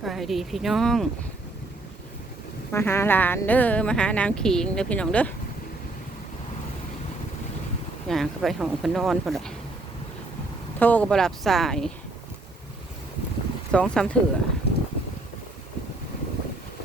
บายดีพี่น้อง มาหาหลานเด้อมาหานางขิงเด้อพี่น้องเด้ออย่างเข้าไปห้องพนนอนพอลยโทรก็บรับสายสองสามเถื่อ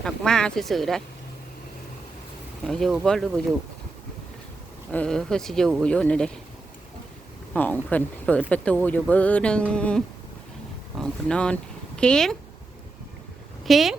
หักมาสื่อๆได้อาอยู่บ่หรือบ่อยู่ เออคือสิอยู่อยู่นี่เด้ห้องเพิ่นเปิดประตูอยู่เบอร์หนึ่งห้องเพนนอนขิง ขิง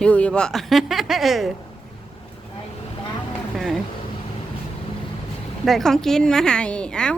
อยู่อยู่บ่เออเออได้ของกินมาให้ เอ้า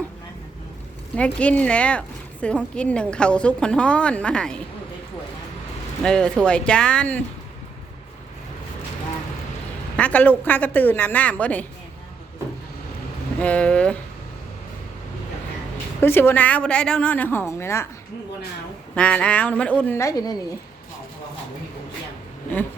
เนี่ยกินแล้ว ซื้อของกินหนึ่งเข่าวซุกคนห้อนๆมาให้เออถ้วยจานหากระลุกหากระตื่นน้ำน้ำบ่นี่เออ คือสิบหนาวบ่ได้ดอกเนาะในห้องนี่เนาะมึงบัวหนาวหนาหนาวนี่มันอุ่นได้อยู่ในนี่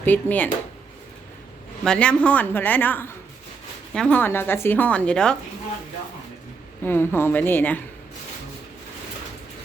ปิดเมียนบัดย่ำห้อนพอแล้วเนาะย่ำห้อนเนาะก็สีห้อนอยู่ดอกไอ้ห้อนดอกหอมแบบนี้อืมห้องแบบนี้นะ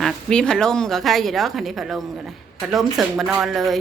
หากมีพัดลมก็ใครอยู่ดอกคันนี้พัดลมก็นะพัดลมสึงมานอนเลย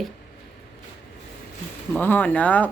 บ่ห้อนดอก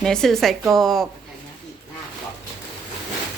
แม่ซื้อใส่กอกไก่นะอีกหน้าบอก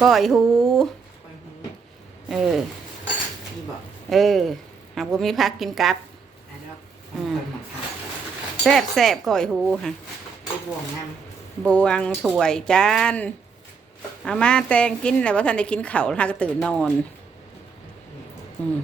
ก้อยหู เออ เออ หากว่ามีพักกินกับ อืม แซ่บแซ่บก้อยหูค่ะไอ้บวงน้บวงถ้วยจานเอามาแตงกินแล้วว่าท่านได้กินข้าวแล้วท่านก็ตื่นนอน อืม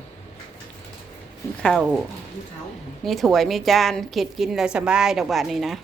กินข้าวำที่เขามีถ้วยมีจานเข็ดกินเลยสบายดอกบาทนี่นะ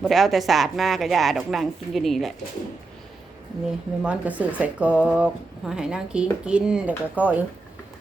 บ่ได้เอาแต่ศาสตร์มากระยาดอกนางกินอยู่นี่แหละนี่แม่มอนก็ซื้อใส่กรอกมาให้นางกินกินแล้วก็ก้อย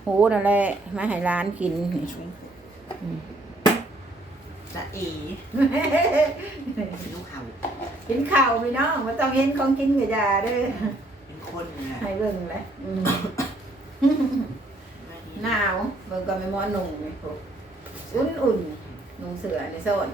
หูนั่นแหละมาให้ร้านกินนี่ จะเอ๋ลูกเขากินข้าวพี่น้องมาต้องเห็นของกินกระยาเด้อเป็นคนนะให้เบิ่งแหละอืมไม่ดีหนาวเบิ่งก็ไม่มอนุ่งนี่พวกอุ่นอุ่นๆนุ่งเสือในโซน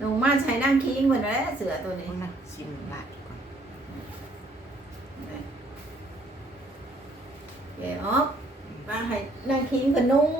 นุ่งมาใช้นั่งคิงเหมือนแหล้วเสือตัวนี้มึงนะชิมละก่อนเดี๋ยวออกมาให้นั่งคิงกับนุ่ง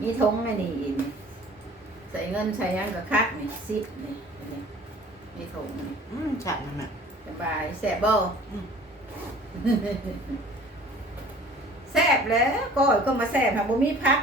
มีทงในนี่อีกนี่ใส่เงินใส่หยังกับคักนี่ซิปนี่นี่มีทงนี่อืมฉันนั่นน่ะ สบายแสบบ่อืม แสบแล้วก้อยก็มาแสบค่ะบ่มีพัก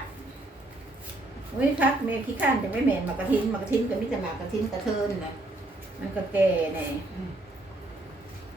บ่มีพักเมขี้ข้านจะไม่เหม็นหมากกระทินหมากกระทินก็มีแต่หมากกระทินกระเทินนะมันก็แก่แน่อืม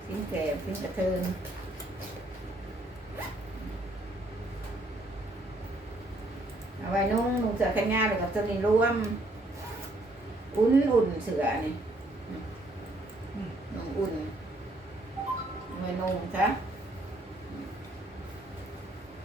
ทิ้งแก่ทิ้งกระเทินเอา ไว้นุ่งนุ่งเสื้อแขนยาวหรือกับตัวนี้ร่วม อุ่นอุ่นเสือนี่นุ่งอุ่นไว้นุ่งจ้ะ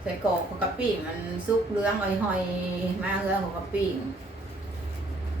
ใส่กอกกับกะปิมันซุกเลื้องหอยๆ มาเฮืองกับกะปิ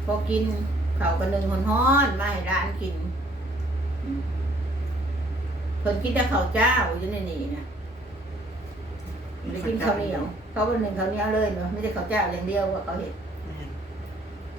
พอกินเขากันหนึ่งฮ้อนมาให้ร้านกินเพิ่นกินแต่ข้าวเจ้าอยู่ในนี่นะไม่ได้กินข้าวเหนียว เขาเป็นหนึ่งข้าวเหนียวเลยเนาะไม่ได้ข้าวเจ้าอย่างเดียวว่าเขาเห็นแม่น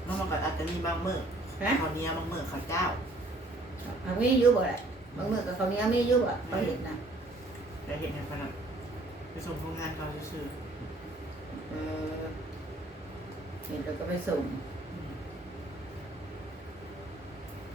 แล้วมันก็อาจจะมีบางมื้อนะข้าวเหนียวบางมื้อข้าวเจ้ามันมีอยู่บ่แหละบางมื้อกับข้าวเหนียวมีอยู่อะเขาเห็นนะได้เห็นในขนาดไปส่งโรงงานเขาซื้อเออเห็นแล้วก็ไปส่ง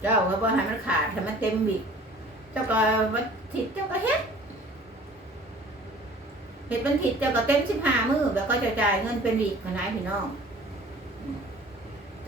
เจ้าก็บ่ให้มันขาดให้มันเต็มบิกเจ้าก็วันถิดเจ้าก็เฮ็ด เฮ็ดวันถิดเจ้าก็เต็มสิบห้ามือแบบก็จะจ่ายเงินเป็นบิกขนาดพี่น้อง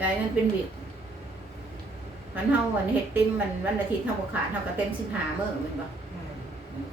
จ่ายเงินเป็นบิกมันเท่าวันเห็ดติมมันวันอาทิตย์เท่ากับขาดเท่ากับเต็มสิบห้ามือแมันบ่ๆอืม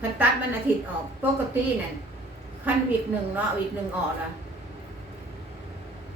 คันตัดวันอาทิตย์ออกปกตินั่นขั้นวีกหนึ่งเนาะวีกหนึ่งออกนะ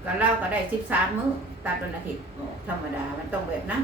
ก็เล่าก็ได้สิบสามมือตัดวันอาทิตย์ออกธรรมดามันต้องแบบนะ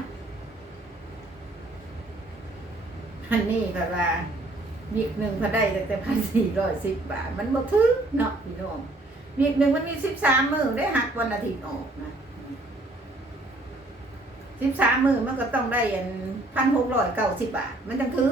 อันนี้ก็ว่า วีกหนึ่งพอได้ตั้งแต่พันสี่ร้อยสิบบาท มันบ่ถึงเนาะพี่น้องวีกหนึ่งมันมีสิบสามมือได้หักวันอาทิตย์ออกนะสิบสามมือมันก็ต้องได้อันพันหกร้อยเก้าสิบบาท มันจังคือ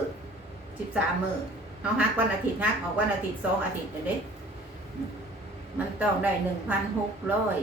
สิบสามมือเขาหักวันอาทิตย์หักออกวันอาทิตย์สองอาทิตย์เด้มันต้องได้หนึ่งพันหกร้อย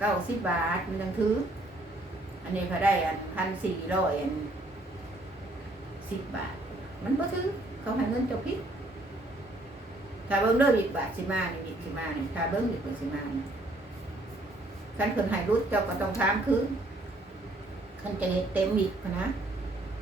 เก้าสิบบาท มันจังคืออันนี้เขาได้อันพันสี่ร้อยอันสิบบาท มันบ่ถือเขาให้เงินเจ้าพิษถ้าเบิ่งเด้ออีกบาทสิมานี่อีกสิมานี่ถ้าเบิ่งอีกเบิ่งสิมานี่คันเพิ่นให้รุดเจ้าก็ต้องถามคืนคันจะเฮ็ดเต็มอีกนะ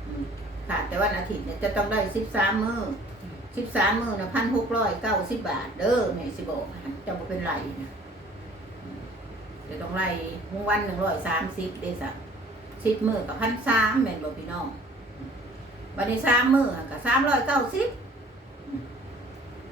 อืมขาดแต่วันอาทิตย์เนี่ยจะต้องได้13มื้อ13มื้อน่ะ1,690บบาท เด้อแม่สิบอกนะเจ้าบ่เป็นไรนะจะต้องไล่วัน130เด้ซะ10มื้อก็1,300แม่นบ่พี่น้อง บัดนี้สามมือก็สามร้อยเก้าสิบ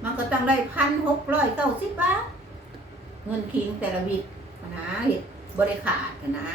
มันก็ต้องได้พันหกร้อยเก้าสิบบาทเงินคิงแต่ละวิดนะเห็ดบริขาดกันนะ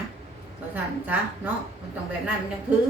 เพราะฉะนั้นจ้ะเนาะมันต้องแบบนั้นมันยังถือ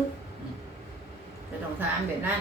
จะต้องถามแบบนั้น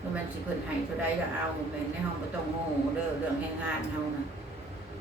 แล้วมันสิเพิ่นให้เท่าใดก็เอาแม่นในห้องบ่ต้องโง่เด้อเรื่องแรงงานเฮานะ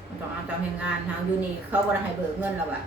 มันต้องเอาตามแรงงานเฮาอยู่นี่เขาบ่ได้ให้เบิกเงินแล้วอะ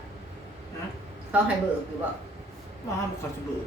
นะเขาให้เบิกอยู่บ่ว่าห้ามขอสบู่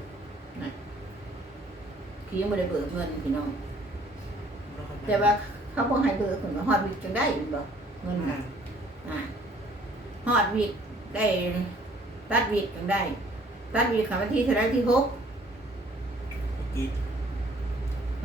พี่ยังบ่ได้เบิกเงินพี่น้องเราเข้ใจแต่ว่าเขาบอกให้เบอร์คนว่าฮอดวิกจังได้บ่เงินอ่าน่ะอ่าฮอดวิกได้ ตัดวิกจังได้ ตัดวิกค่ะวันที่เท่าไหรที่หกอีก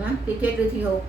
นะที่เจ็ดหรือที่หก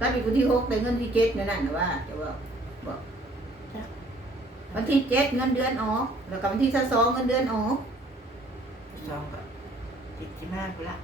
ตัดวิกวันที่หกได้เงินที่เจ็ดนั่นน่ะนะว่าจะว่าบอกวันที่เจ็ดเงินเดือนออกแล้วก็วันที่สองเงินเดือนออกซองกับอีกที่มากไปละ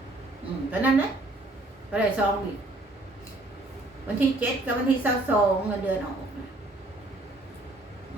อืมก็นั่นนะก็ได้สองวิกวันที่เจ็ดกับวันที่สองเงินเดือนออก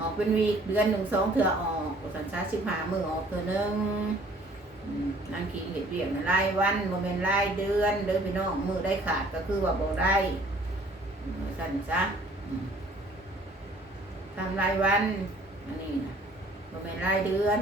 ออกเป็นวีเดือนหนึ่งสองเถื่อออกสันซาสิบห้ามือออกเถื่อหนึ่งนั่นคิงเห็ดเวียกนะรายวันโมเมนต์รายเดือนเดือนพี่น้องมือได้ขาดก็คือว่าบ่ได้สันซะทำรายวัน อันนี้นะโมเมนต์รายเดือน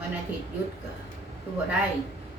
วันอาทิตย์หยุดก็คือบ่ได้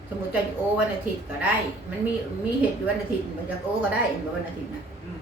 สมมติจะโอวันอาทิตย์ก็ได้ มันมีมีเหตุอยู่วันอาทิตย์มันจะโอก็ได้เหมือนวันอาทิตย์นะอืม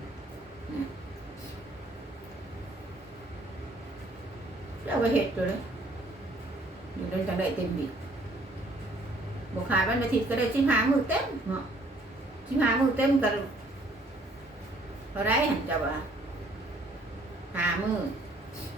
แล้วก็เหตุตัวเลยอยู่ได้จังได้เต็มบีบอกขายวันอาทิตย์ก็ได้ชิมหามือเต็มเนาะชิมหามือเต็มกันเท่าไรหันจะว่าหามือ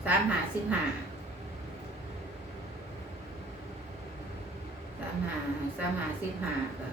สามหาสิบหา สามหาสามหาสิบหาก็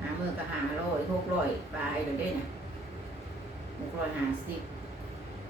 หาเมือก็หาร้อยหกร้อยปลายเลยได้น่ะหกร้อยหาสิบ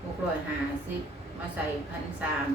หกร้อยหาสิบมาใส่พันสาม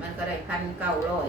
มันก็ได้พันเก้าร้อย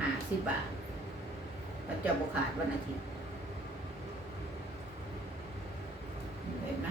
หาสิบบาทก็จะบุขาดวันอาทิตย์เห็นไหม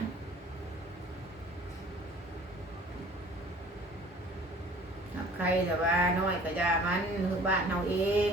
ถ้าใครแต่ว่าน้อยก็อยามันคือบ้านเราเอง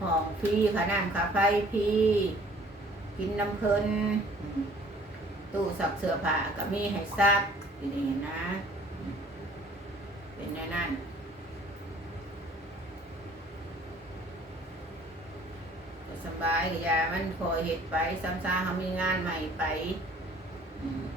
ห้องฟรีค่าน้ำค่าไฟฟรีกินน้ำเพลินตู้สับเสื้อผ้าก็มีให้ซักอย่างนี้นะ เป็นแน่นั่นสบายกับยามันคอยเห็ดไปซ้ำซาเขามีงานใหม่ไป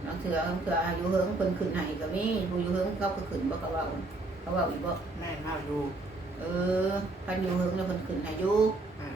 น้องเถื่อบางเถื่ออายุเฮิงคนขึ้นให้ก็มีผู้อยู่เฮิงเขาก็ขึ้นบ่เขาเว้า เขาเว้าอีกบ่แม่มาอยู่เออคันอยู่เฮิงแล้วคนขึ้นให้อยู่อ่า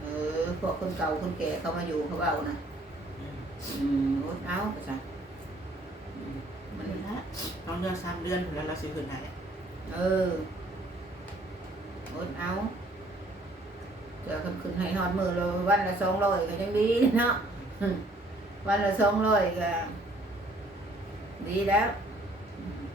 เออพวกคนเก่าคนแก่เขามาอยู่เขาเว้านะอืมอืมอดเอาไปซะอืมมันละต้องเดือนสามเดือนถึงแล้วเราซื้อคืนไหนเอออดเอาเจะขึ้นขึ้นให้หอดมือเราวันละสองร้อยก็ยังดีเนาะอืมวันละสองร้อยก็ดีแล้ว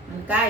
มันใกล้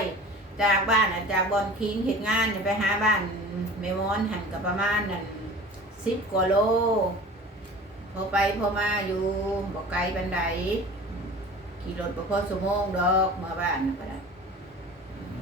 จากบ้านอะจากบอนคิงเหตุงานไปหาบ้านเมมอนหันกับประมาณนั่นสิบกว่าโล พอไปพอมาอยู่บอกไกลบันไดขี่รถบ่พอสมงดอกมื่อบ้านน่ะก็ได้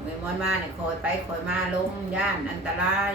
เวมอนมาเนี่ยคอยไปคอยมาลมย่านอันตราย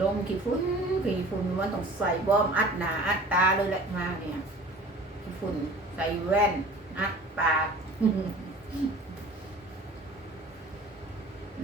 ลมขี้ฝุ่นขี้ฝุ่นมันต้องใส่บอมอัดหนาอัดตาเลยแหละมาเนี่ยขี้ฝุ่นใส่แว่นอัดปาก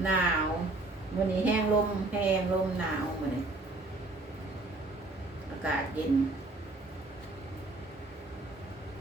หนาววันนี้แห้งลมแห้งลมหนาวมาเลยอากาศเย็น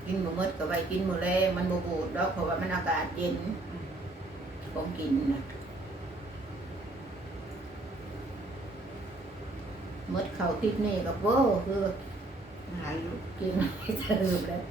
กินหมูมดกับไปกินหมูแรงมันบบูดดอกเพราะว่ามันอากาศเย็นอืมของกินนะมดเขาติดนี่กับโว้คือหายกินไม่เติมเลย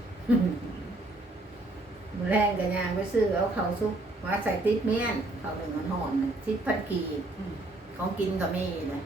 มือแรงกับยางไปซื้อเอาเขาซุป ว่าใส่ติดเมียนเขาหนึ่งมันหอนสิบพันกีบอืมของกินก็มีนะ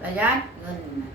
ประหยัดเงินน่ะ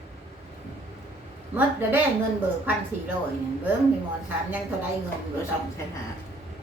หมดจะได้เงินเบิกพันสี่ร้อยเนี่ยเบิ้งมีหมอนถามยังเท่าไรเงินเหลือสองแสนหา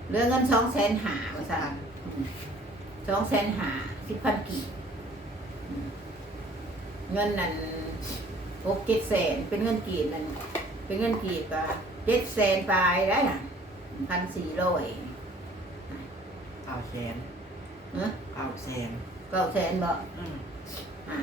เหลือเงินสองแสนหาว่าสั่นสองแสนหาสิบพันกีบอืมเงินนั่นหกเจ็ดแสนเป็นเงินกีบนั่นเป็นเงินกีบก็เจ็ดแสนปลายได้น่ะพันสี่ร้อย เอาแสนเนอะเอาแสนเก้าแสนบ่อืมอะ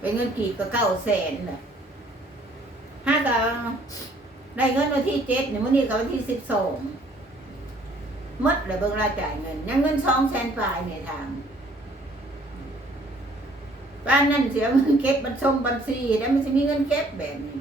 เป็นเงินกีบก็เก้าแสนเลยห้าก็ได้เงินวันที่เจ็ดเนี่ยวันนี้ก็วันที่สิบสองมดเลยเบิ่งรายจ่ายเงิน ยังเงินสองแสนปลายเนี่ยทางบ้านนั่นเสียเงินเก็บบัญชงบัญชีแล้วมันจะมีเงินเก็บแบบนี้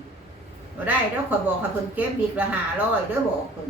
บ่ได้แล้วขอยบอกให้เพิ่นเก็บบีกละหาร้อยเด้อบอกเพิ่น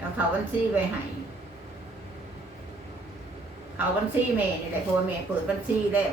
แล้วเขาบัญชีไปให้เขาบัญชีแม่นี่แหละเพราะว่าแม่เปิดบัญชีแล้ว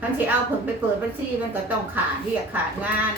ทั้งที่เอาผลไปเปิดบัญชีมันก็ต้องขาดเรียกขาดงาน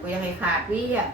ก็ยังไงขาดเรียก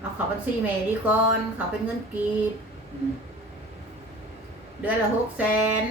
เอาเขาบัญชีแม่ดีก่อนเขาเป็นเงินกีบเดือนละหกแสน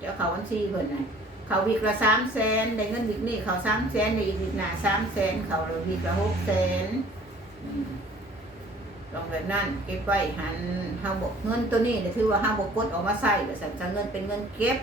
จะเขาบัญชีเพิ่นน่ะเขาวิกละสามแสนได้เงินวิกนี่เขาสามแสนได้อีกวิกหน้าสามแสนเขาเลยวิกละหกแสน ต้องแบบนั้นเก็บไว้หันเฮาบอกเงินตัวนี้เนี่ยถือว่าเฮาบอกกดออกมาใส่แบบสั่นจะเงินเป็นเงินเก็บ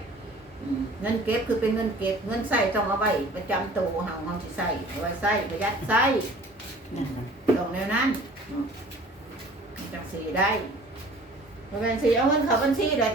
อืมเงินเก็บคือเป็นเงินเก็บเงินใส่ต้องเอาไว้ประจำตัวเฮาเฮาสิใส่เอาไว้ใส่ประหยัดใส่นี่นะต้องแนวนั้นเนาะมันจังสีได้บ่แม่นสิเอาเงินเข้าบัญชีเลย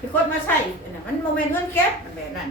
พี่กดมาใส่น่ะมันบ่แม่นเงินเก็บมันแบบนั้น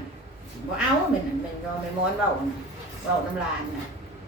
บ่เอาแม่นน่ะแม่นยอมแม่มอนเว้าน่ะเว้าน้ำลานน่ะ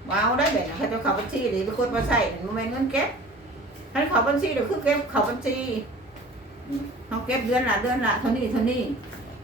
บ่เอาได้แบบนั้นเขาจะเข้าบัญชีเลยพี่กดมาใส่มันบ่แม่นเงินเก็บ ถ้าเขาบัญชีเดี๋ยวคือเก็บเขาบัญชีเขาเก็บเดือนละเดือนละเท่านี้เท่านี้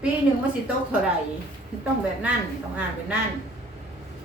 ปีหนึ่งมันสิโตกเท่าไหร่ต้องแบบนั้นต้องอ่านแบบนั้น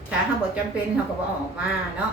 ถ้าเขาบอกจำเป็นเขาก็บอกออกมาเนาะ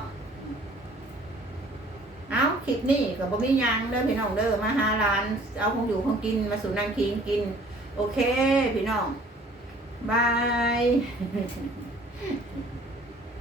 เอาคลิปนี้ก็บ่มียังเด้อพี่น้องเด้อมาหาร้าน เอาของอยู่ของกินมาสู่นางคิงกิน โอเค พี่น้องบาย